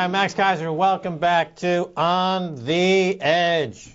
I'm Max Keiser, Welcome back to On the Edge.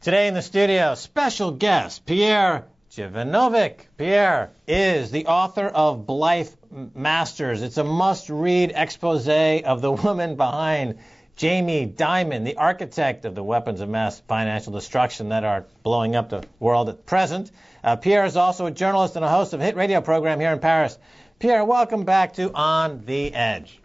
Today in the studio, special guest Pierre Jovanovic. Pierre is the author of Blythe Masters. It's a must-read expose of the woman behind Jamie Dimon, the architect of the weapons of mass financial destruction that are blowing up the world at present. Uh, Pierre is also a journalist and a host of a hit radio program here in Paris. Pierre, welcome back to On the Edge.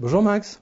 Bonjour, Max.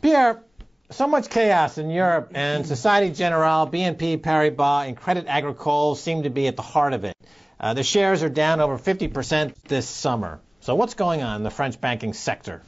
Pierre, so much chaos in Europe, and Societe Generale, BNP Paribas, and Credit Agricole seem to be at the heart of it. Uh, the shares are down over 50% this summer. So, what's going on in the French banking sector?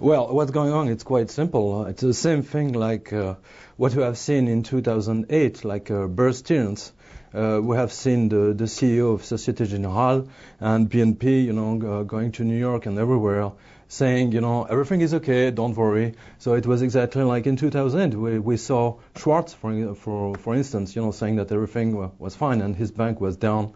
Well, what's going on? It's quite simple. It's the same thing like uh, what we have seen in 2008, like uh, Stearns. Uh, we have seen the, the CEO of Societe Generale and BNP, you know, uh, going to New York and everywhere, saying, you know, everything is okay, don't worry. So it was exactly like in 2000. We, we saw Schwartz, for, for, for instance, you know, saying that everything was fine and his bank was down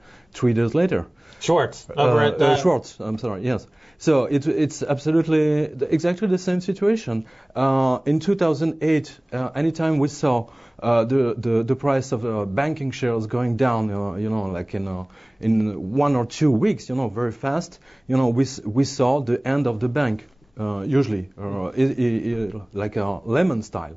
three days later. Schwartz, over uh, at uh, Schwartz. I'm sorry. Yes. So it, it's absolutely exactly the same situation. Uh, in 2008, uh, anytime we saw uh, the, the, the price of uh, banking shares going down, uh, you know, like in uh, in one or two weeks, you know, very fast, you know, we we saw the end of the bank, usually, it, it, like a Lehman style.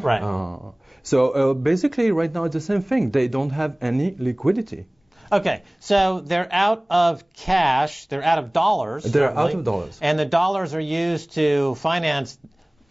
Right. so basically, right now it's the same thing. They don't have any liquidity. Okay, so they're out of cash, they're out of dollars. They're certainly, out of dollars. And the dollars are used to finance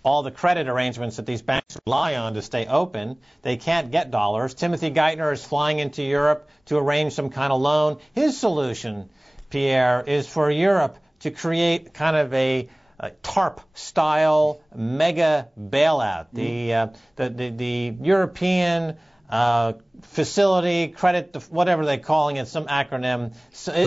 all the credit arrangements that these banks rely on to stay open. They can't get dollars. Timothy Geithner is flying into Europe to arrange some kind of loan. His solution, Pierre, is for Europe to create kind of a a TARP style mega bailout. The, mm. uh, the, the, the European uh, facility, credit, whatever they're calling it, some acronym. So it,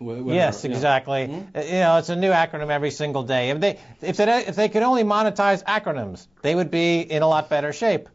yes, exactly. Yeah. Mm-hmm. You know, it's a new acronym every single day. If they, if they, if they could only monetize acronyms, they would be in a lot better shape.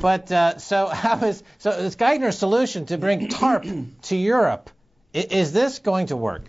But uh, so how is so is Geithner's solution to bring TARP to Europe? Is this going to work?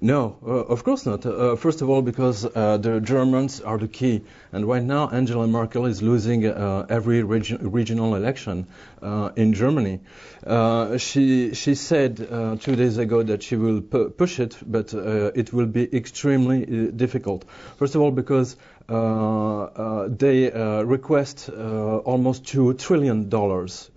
No, uh, of course not. Uh, first of all, because uh, the Germans are the key, and right now Angela Merkel is losing uh, every regi- regional election uh, in Germany. Uh, she she said two days ago that she will pu- push it, but it will be extremely difficult. First of all, because they request almost two trillion dollars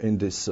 in this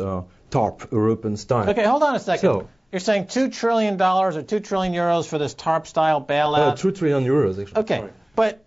TARP European style. Okay, hold on a second. So, you're saying two trillion dollars or two trillion euros for this TARP style bailout? Uh, two trillion euros, actually. Okay, Sorry. but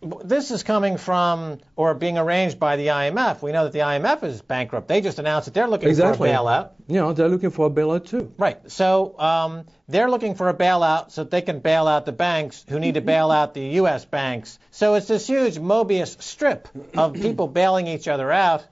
this is coming from or being arranged by the IMF. We know that the IMF is bankrupt. They just announced that they're looking exactly. for a bailout. Yeah, they're looking for a bailout too. Right. So um, they're looking for a bailout so that they can bail out the banks who need to bail out the U.S. banks. So it's this huge Mobius strip of people bailing each other out,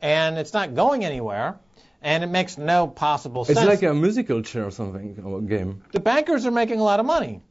and it's not going anywhere and it makes no possible sense. It's like a musical chair or something, or a game. The bankers are making a lot of money.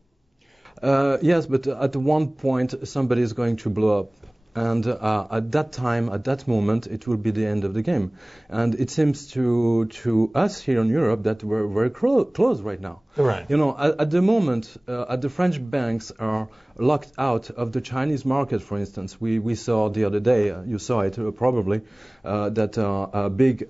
Uh, yes, but at one point somebody is going to blow up. And uh, at that time, at that moment, it will be the end of the game. And it seems to to us here in Europe that we're very clo- close right now. Right. You know, at, at the moment, uh, at the French banks are locked out of the Chinese market. For instance, we we saw the other day, uh, you saw it uh, probably, uh, that uh, a big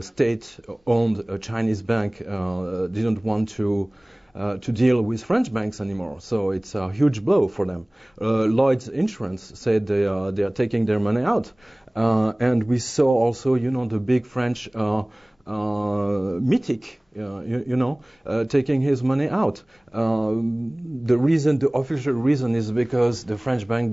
state-owned Chinese bank didn't want to uh, to deal with French banks anymore. So it's a huge blow for them. Uh, Lloyd's Insurance said they are, they are taking their money out. Uh, and we saw also, you know, the big French uh, uh, Mythic, uh, you, you, know, uh, taking his money out. Um, the reason, the official reason, is because the French bank,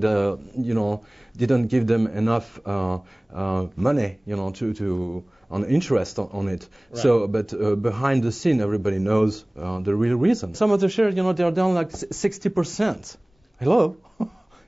the, you know, didn't give them enough uh, uh, money, you know, to to on interest on, on it. Right. So, but uh, behind the scene, everybody knows the real reason. Some of the shares, you know, they are down like 60%. Hello,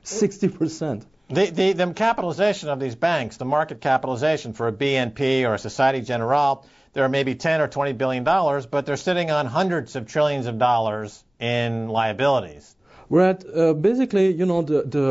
60%. The, the, the capitalization of these banks, the market capitalization for a BNP or a Societe Generale, there are maybe 10 or 20 billion dollars, but they're sitting on hundreds of trillions of dollars in liabilities. We're at uh, basically, you know, the, the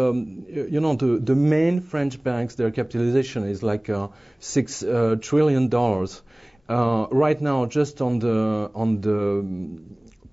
you know the, the main French banks, their capitalization is like uh, six uh, trillion dollars. Uh, right now, just on the on the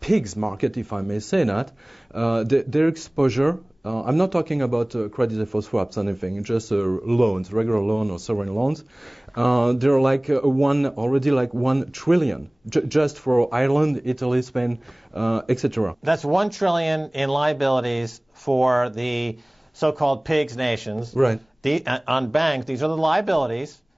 pigs market, if I may say that, uh, the, their exposure Uh, I'm not talking about uh, credit default swaps, or anything, just uh, loans, regular loan or sovereign loans. Uh, they're like uh, one already like one trillion, j- just for Ireland, Italy, Spain, uh, etc. That's one trillion in liabilities for the so-called pigs nations. Right. The, uh, on banks, these are the liabilities.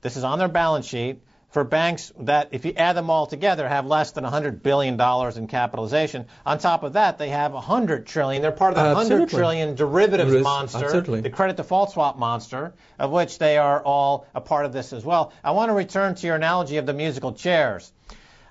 This is on their balance sheet for banks that, if you add them all together, have less than 100 billion dollars in capitalization. On top of that, they have 100 trillion. They're part of the 100 Absolutely. trillion derivatives Risk, monster, absolutely. the credit default swap monster, of which they are all a part of this as well. I want to return to your analogy of the musical chairs.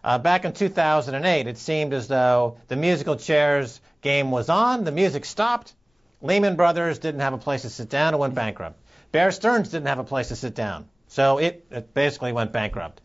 Uh, back in 2008, it seemed as though the musical chairs game was on, the music stopped. Lehman Brothers didn't have a place to sit down and went bankrupt. Bear Stearns didn't have a place to sit down, so it, it basically went bankrupt.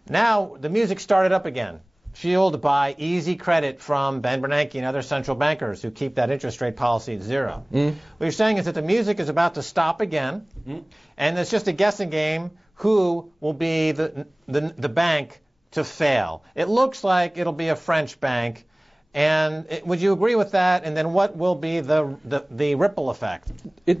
Now the music started up again, fueled by easy credit from Ben Bernanke and other central bankers who keep that interest rate policy at zero. Mm. What you're saying is that the music is about to stop again, mm. and it's just a guessing game who will be the, the, the bank to fail. It looks like it'll be a French bank. And it, would you agree with that? And then what will be the, the, the ripple effect? It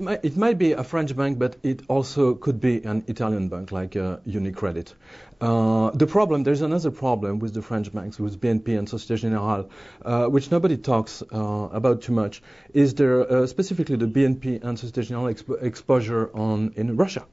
might, it might be a French bank, but it also could be an Italian bank like uh, Unicredit. Uh, the problem, there's another problem with the French banks, with BNP and Societe Generale, uh, which nobody talks uh, about too much, is there uh, specifically the BNP and Societe Generale exp- exposure on in Russia.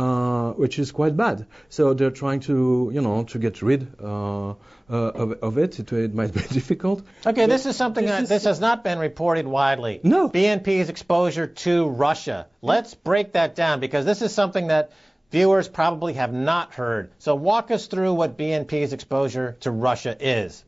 Uh, which is quite bad. So they're trying to, you know, to get rid uh, uh, of, of it. it. It might be difficult. Okay, But this is something this that is- this has not been reported widely. No. BNP's exposure to Russia. Let's break that down because this is something that viewers probably have not heard. So walk us through what BNP's exposure to Russia is.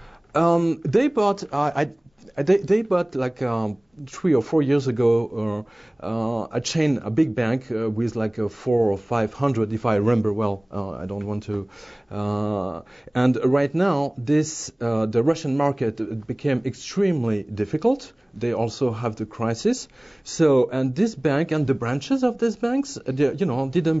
Um, they bought. Uh, I, I- they, they bought like um, three or four years ago uh, uh, a chain, a big bank uh, with like a four or five hundred, if I remember well. Uh, I don't want to. Uh, and right now, this uh, the Russian market became extremely difficult. They also have the crisis. So and this bank and the branches of these banks, uh, they, you know, didn't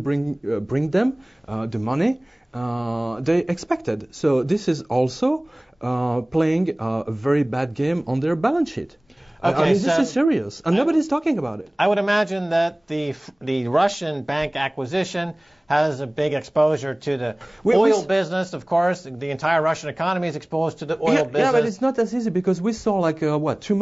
bring uh, bring them uh, the money uh, they expected. So this is also uh, playing uh, a very bad game on their balance sheet. I- I Okay, mean, this is serious, and nobody's talking about it. I would imagine that the the Russian bank acquisition has a big exposure to the We- we oil s- business. Of course, the entire Russian economy is exposed to the oil yeah, business. yeah, but it's not as easy because we saw like uh, what two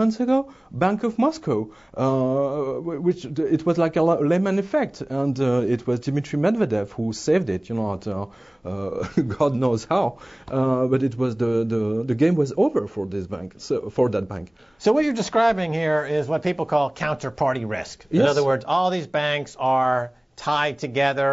months ago, Bank of Moscow, uh, which it was like a Lehman effect, and uh, it was Dmitry Medvedev who saved it. You know, at, uh, uh, God knows how, uh, but it was the, the the game was over for this bank, so for that bank. So what you're describing here is what people call counterparty risk. In Yes. other words, all these banks are tied together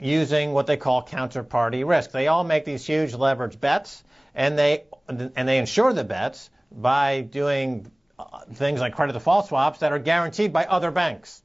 using what they call counterparty risk. They all make these huge leverage bets, and they and they insure the bets by doing uh, things like credit default swaps that are guaranteed by other banks.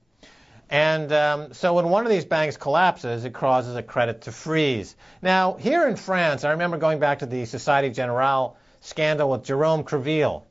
And um, so when one of these banks collapses, it causes a credit to freeze. Now, here in France, I remember going back to the Societe Generale scandal with Jerome Kerviel.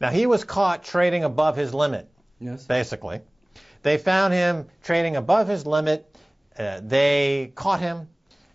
Now, he was caught trading above his limit, Yes. basically. They found him trading above his limit. Uh, they caught him.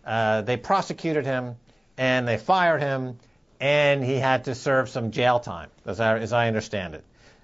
Uh, they prosecuted him, and they fired him, and he had to serve some jail time, as I, as I understand it.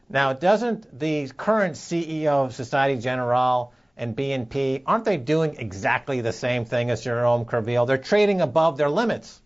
Now, doesn't the current CEO of Societe Generale and BNP, aren't they doing exactly the same thing as Jerome Kerviel? They're trading above their limits.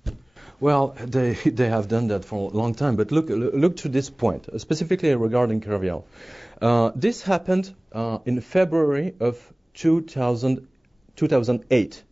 Well, they they have done that for a long time. But look look to this point, uh, specifically regarding Kerviel. Uh, this happened uh, in February of 2000, 2008.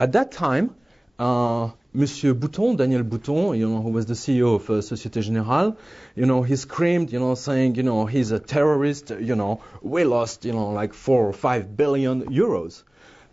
At that time, uh, Monsieur Bouton, Daniel Bouton, you know, who was the CEO of uh, Societe Generale, you know, he screamed, you know, saying, you know, he's a terrorist, you know, we lost, you know, like four or five billion euros.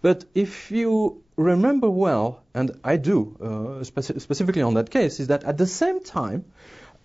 But if you remember well, and I do, uh, speci- specifically on that case, is that at the same time,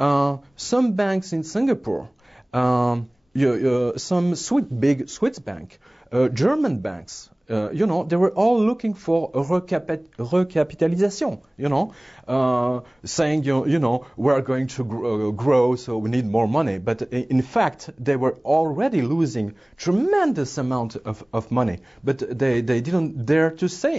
uh, some banks in Singapore, um, you, uh, some Swiss, big Swiss bank, uh, German banks, uh, you know, they were all looking for a recapi- recapitalization, you know, uh, saying, you, you know, we're going to grow, grow, so we need more money. But in fact, they were already losing tremendous amount of, of money, but they, they didn't dare to say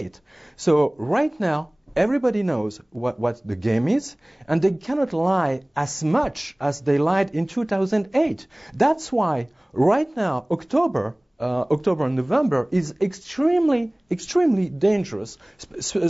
it. So right now, everybody knows what, what the game is, and they cannot lie as much as they lied in 2008. That's why right now, October, uh, October and November is extremely, extremely dangerous, uh,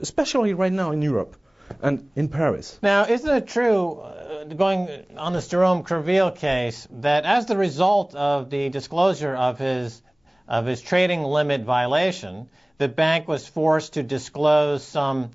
especially right now in Europe and in Paris. Now, isn't it true, uh, going on this Jerome Kerviel case, that as the result of the disclosure of his of his trading limit violation, the bank was forced to disclose some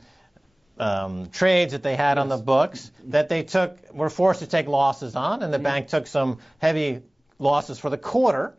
um, trades that they had on the books that they took were forced to take losses on, and the bank took some heavy losses for the quarter.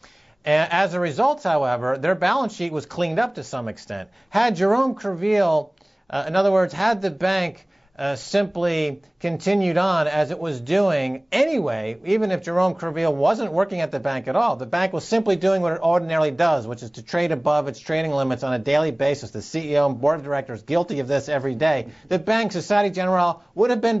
As a result, however, their balance sheet was cleaned up to some extent. Had Jerome Kerviel, uh, in other words, had the bank uh, simply continued on as it was doing anyway, even if Jerome Kerviel wasn't working at the bank at all. The bank was simply doing what it ordinarily does, which is to trade above its trading limits on a daily basis. The CEO and board of directors guilty of this every day. The bank, Societe Generale, would have been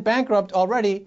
bankrupt already.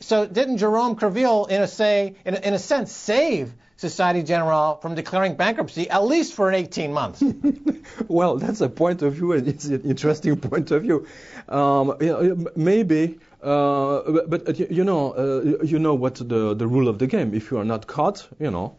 So didn't Jerome Kerviel, in a say, in a, in a sense, save Societe Generale from declaring bankruptcy at least for 18 months? well, that's a point of view, and it's an interesting point of view. Um, maybe, uh, but, but, you know, uh, you know what the the rule of the game. If you are not caught, you know.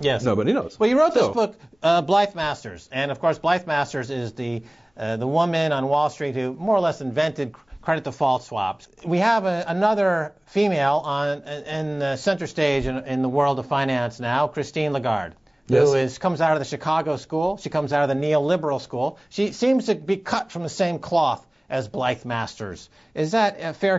Yes. Nobody knows. Well, you wrote this So- book, uh, Blythe Masters, and of course, Blythe Masters is the uh, the woman on Wall Street who more or less invented credit default swaps. We have a, another female on in the center stage in, in the world of finance now, Christine Lagarde. Who Yes. is comes out of the Chicago school? She comes out of the neoliberal school. She seems to be cut from the same cloth as Blythe Masters. Is that a fair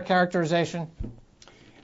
characterization?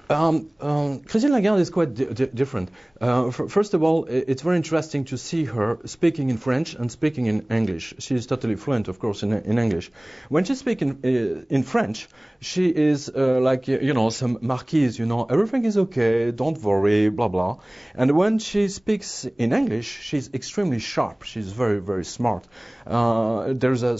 Um, um, Christine Lagarde is quite di- di- different. Uh, first of all, it's very interesting to see her speaking in French and speaking in English. She is totally fluent, of course, in, in English. When she speaks in, uh, in French, she is uh, like, you know, some marquise, you know, everything is okay, don't worry, blah, blah. And when she speaks in English, she's extremely sharp. She's very, very smart. Uh, there's a,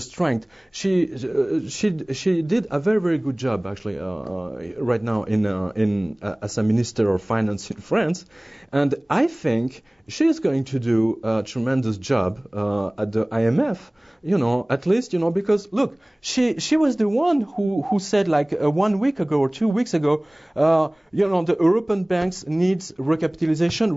strength. She, uh, she, she did a very, very good job, actually, uh, right now in, in uh, as a minister of finance in France. And I think she's going to do a tremendous job uh, at the IMF. You know, at least you know because look, she she was the one who who said like uh, one week ago or two weeks ago, uh, you know, the European banks needs recapitalization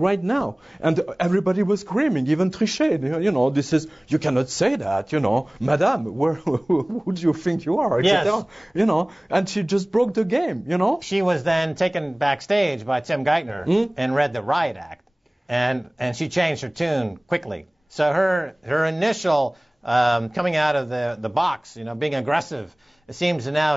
right now, and everybody was screaming, even Trichet. You know, this is you cannot say that, you know, Madame, where who do you think you are? Yes. You know, and she just broke the game. You know. She was then taken backstage by Tim Geithner Hmm? and read the Riot Act, and and she changed her tune quickly. So her her initial um, coming out of the the box, you know, being aggressive, it seems now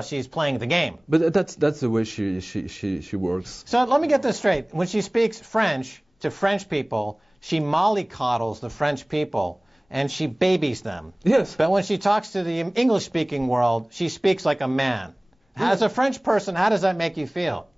she's playing the game. But that's that's the way she she she, she works. So let me get this straight. When she speaks French to French people, she mollycoddles the French people and she babies them. Yes. But when she talks to the English-speaking world, she speaks like a man. As a French person, how does that make you feel?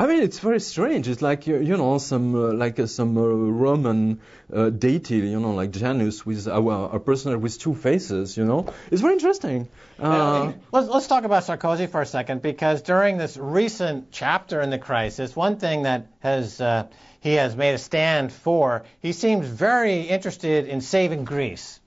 I mean, it's very strange. It's like you, you know some uh, like uh, some uh, Roman uh, deity, you know, like Janus with a, a person with two faces. You know, it's very interesting. Uh, let's, let's talk about Sarkozy for a second, because during this recent chapter in the crisis, one thing that has uh, he has made a stand for, he seems very interested in saving Greece,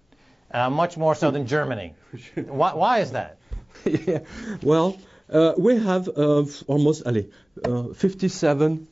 uh, much more so than Germany. Why, why is that? yeah. Well, uh, we have uh, almost allez, uh, 57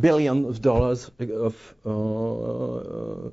billion of dollars of uh, uh,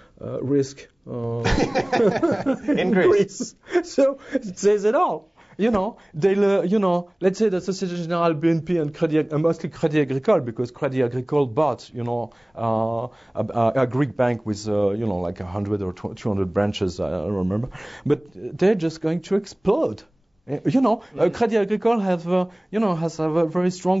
uh, risk uh, In Greece. So it says it all. You know, they'll, uh, you know, let's say that Societe Generale, BNP, and Crédit, uh, mostly Crédit Agricole, because Crédit Agricole bought, you know, uh, a, a, Greek bank with, uh, you know, like 100 or 200 branches, I don't remember. But they're just going to explode. Uh, You know, uh, Crédit Agricole have, uh, you know, has a very strong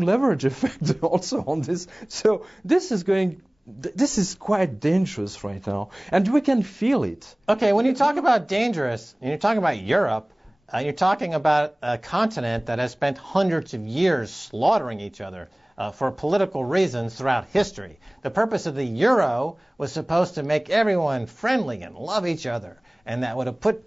leverage effect also on this. So this is going, th- this is quite dangerous right now, and we can feel it. Okay, when you talk about dangerous, and you're talking about Europe, uh, you're talking about a continent that has spent hundreds of years slaughtering each other uh, for political reasons throughout history. The purpose of the euro was supposed to make everyone friendly and love each other, and that would have put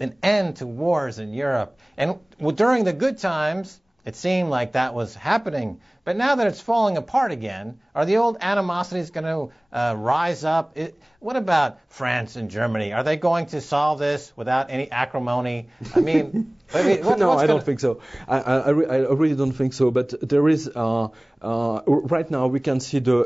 an end to wars in Europe. And during the good times, it seemed like that was happening. But now that it's falling apart again, are the old animosities going to uh, rise up? It, what about France and Germany? Are they going to solve this without any acrimony? I mean, I mean what, no, I don't think so. I, I, I, really don't think so. But there is uh, uh, right now we can see the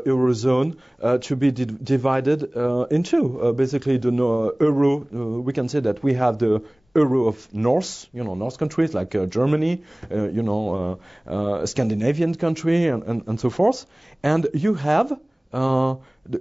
eurozone uh, to be di- divided uh, in two. Uh, basically, the euro. Uh, we can say that we have the euro of North, you know, North countries like uh, Germany, uh, you know, uh, uh Scandinavian country, and, and, and, so forth. And you have uh,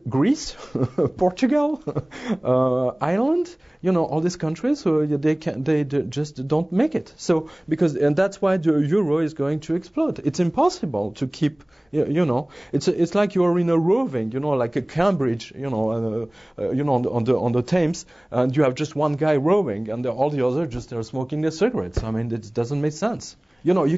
Greece, Portugal, uh, Ireland, you know, all these countries, so they can, they just don't make it. So because and that's why the euro is going to explode. It's impossible to keep, you know, it's it's like you're in a roving, you know, like a Cambridge, you know, uh, uh, you know, on the, on the on the Thames, and you have just one guy rowing, and all the others just are smoking their cigarettes. I mean, it doesn't make sense. You know, you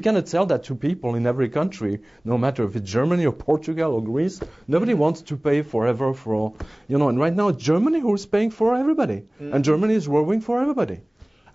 cannot tell that to people in every country, no matter if it's Germany or Portugal or Greece. Nobody wants to pay forever for, you know, and right now it's Germany who is paying for everybody, mm-hmm. and Germany is rowing for everybody.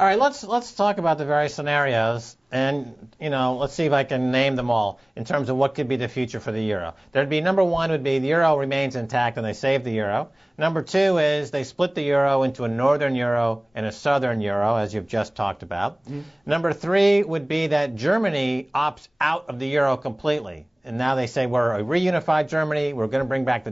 All right, let's let's talk about the various scenarios, and you know, let's see if I can name them all in terms of what could be the future for the euro. There'd be number one would be the euro remains intact and they save the euro. Number two is they split the euro into a northern euro and a southern euro, as you've just talked about. Mm-hmm. Number three would be that Germany opts out of the euro completely, and now they say we're a reunified Germany, we're going to bring back the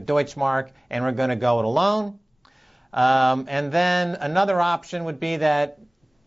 Deutschmark, and we're going to go it alone. Um, and then another option would be that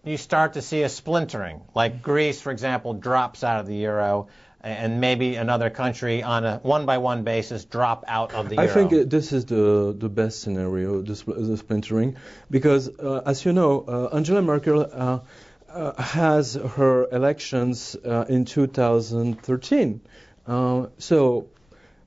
you start to see a splintering. Like Greece, for example, drops out of the euro, and maybe another country on a one-by-one basis drop out of the I euro. I think this is the the best scenario, the, the splintering, because uh, as you know, uh, Angela Merkel. Uh, uh has her elections uh, in 2013. Uh, so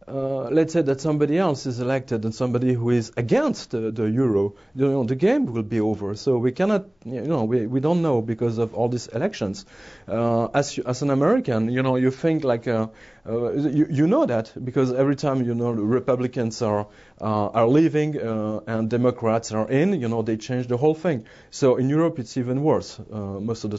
uh, let's say that somebody else is elected and somebody who is against the, the euro, you know, the game will be over. So we cannot, you know, we, we don't know because of all these elections. Uh, as as an American, you know, you think like uh, uh you, you know that because every time you know Republicans are uh, are leaving uh, and Democrats are in, you know, they change the whole thing. So in Europe, it's even worse most of the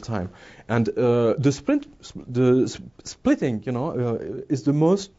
time. And the split, the splitting, you know, is the most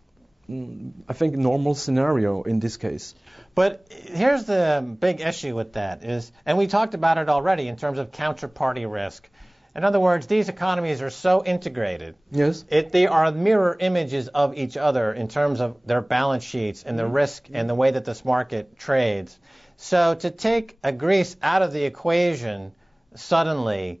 I think, normal scenario in this case. But here's the big issue with that is, and we talked about it already in terms of counterparty risk. In other words, these economies are so integrated. Yes. It, they are mirror images of each other in terms of their balance sheets and the mm-hmm. risk and the way that this market trades. So to take a Greece out of the equation suddenly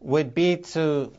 would be to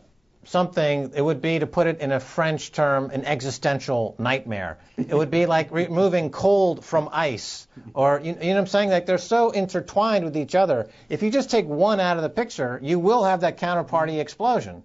something, it would be to put it in a French term, an existential nightmare. It would be like removing cold from ice, or you, you, know what I'm saying? Like they're so intertwined with each other. If you just take one out of the picture, you will have that counterparty explosion.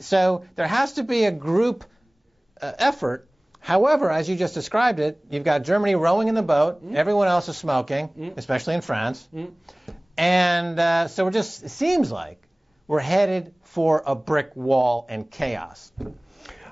So there has to be a group uh, effort. However, as you just described it, you've got Germany rowing in the boat. Mm. Everyone else is smoking, mm. especially in France. Mm. And uh, so it just it seems like we're headed for a brick wall and chaos.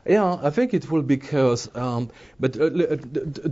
Yeah, I think it will be chaos. Um, but uh, uh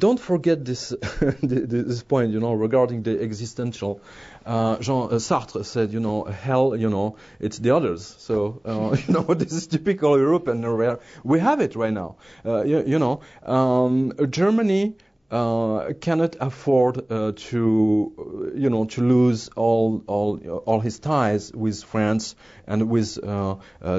don't forget this this point, you know, regarding the existential. Uh, Jean uh, Sartre said, you know, hell, you know, it's the others. So, uh, you know, this is typical European. We have it right now. Uh, you, you, know, um, Germany uh, cannot afford uh, to, you know, to lose all, all, all his ties with France and with uh, uh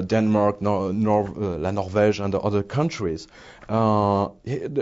Denmark, Nor- Nor- uh, La Norvège, and the other countries. Uh,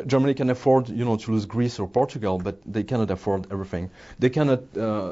Germany can afford, you know, to lose Greece or Portugal, but they cannot afford everything. They cannot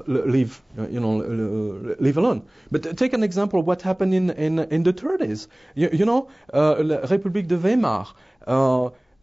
leave, you know, leave alone. But take an example of what happened in in, in the 30s. You, you know, République de Weimar.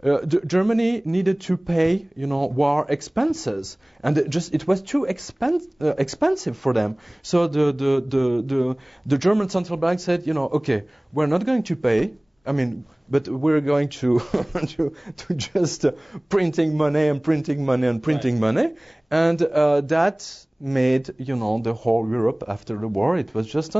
Uh, Germany needed to pay, you know, war expenses, and it just it was too expen- uh, expensive for them. So the, the the the the German central bank said, you know, okay, we're not going to pay. I mean, but we're going to to, to just uh, printing money and printing money and printing right. money, and uh, that made you know the whole Europe after the war. It was just a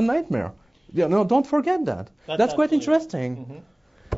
nightmare. Yeah, no, don't forget that. That's, That's quite interesting. Mm-hmm.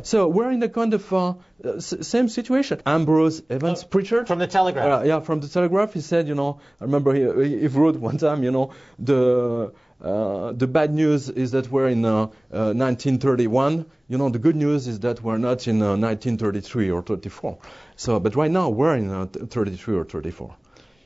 So we're in the kind of uh, same situation. Ambrose Evans, uh, Pritchard from the Telegraph. Uh, yeah, from the Telegraph. He said, you know, I remember he, he wrote one time, you know, the Uh, the bad news is that we're in uh, uh, 1931. You know, the good news is that we're not in 1933 or 34. So, but right now we're in 33 or 34.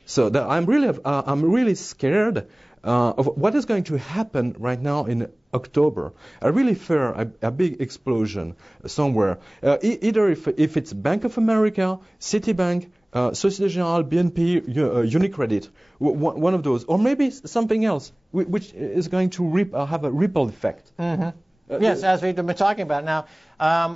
So that I'm really, I'm really scared uh, of what is going to happen right now in October. I really fear a, a big explosion somewhere. Uh, e- either if, if it's Bank of America, Citibank, uh, Societe Generale, BNP, uh, Unicredit, w- one of those, or maybe something else, which is going to rip, uh, have a ripple effect. Mm-hmm. Uh, yes, as we've been talking about now, um,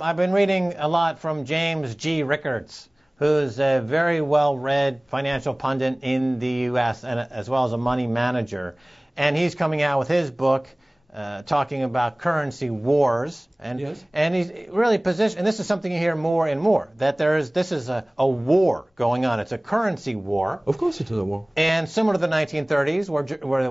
I've been reading a lot from James G. Rickards, who's a very well-read financial pundit in the U.S. and as well as a money manager, and he's coming out with his book uh, talking about currency wars, and yes. and he's really positioned. And this is something you hear more and more that there is this is a, a war going on. It's a currency war. Of course, it is a war. And similar to the 1930s, where, where the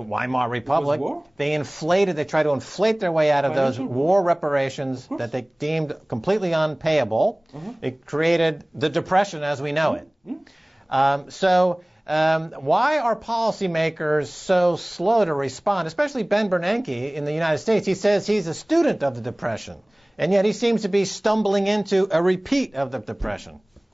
Weimar Republic, they inflated, they tried to inflate their way out of those war reparations that they deemed completely unpayable. Uh-huh. It created the Depression as we know it. Mm-hmm. Um, so um, why are policymakers so slow to respond, especially Ben Bernanke in the United States? He says he's a student of the Depression, and yet he seems to be stumbling into a repeat of the Depression.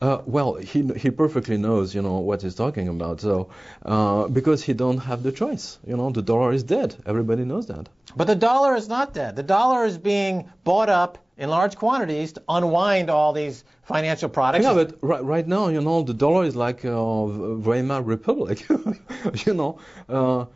Uh, well, he he perfectly knows, you know, what he's talking about. So, uh, because he don't have the choice, you know, the dollar is dead. Everybody knows that. But the dollar is not dead. The dollar is being bought up in large quantities to unwind all these financial products. Yeah, but right, right now, you know, the dollar is like uh, Weimar Republic. you know, uh,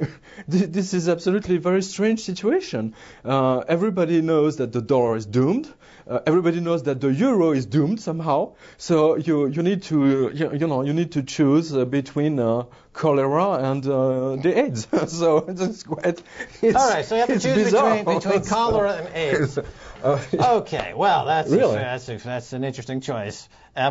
this is absolutely a very strange situation. Uh, everybody knows that the dollar is doomed. Uh, everybody knows that the euro is doomed somehow. So you you need to you, you know you need to choose uh, between uh, cholera and uh, the AIDS. so it's quite. It's, All right, so you have to choose between, between cholera and AIDS. Uh, okay, well that's really? a, that's, a, that's an interesting choice. Uh,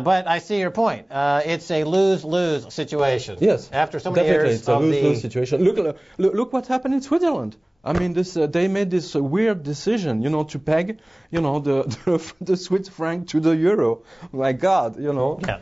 but I see your point. Uh, it's a lose-lose situation. Yes. After so many definitely, years it's a lose-lose the situation. Look, look, look what happened in Switzerland. I mean, this uh, they made this uh, weird decision, you know, to peg, you know, the, the the Swiss franc to the euro. My God, you know. Yeah.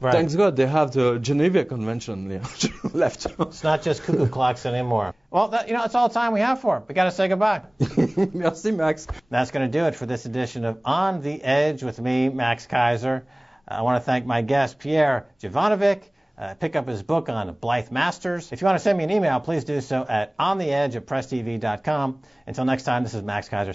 Right. Thanks God they have the Geneva Convention left. it's not just cuckoo clocks anymore. Well, that, you know, that's all the time we have for. We got to say goodbye. Merci, Max. That's going to do it for this edition of On the Edge with me, Max Keiser. I want to thank my guest, Pierre Jovanovic. Uh, pick up his book on Blythe Masters. If you want to send me an email, please do so at ontheedge at presstv.com. Until next time, this is Max Keiser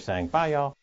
saying bye, y'all.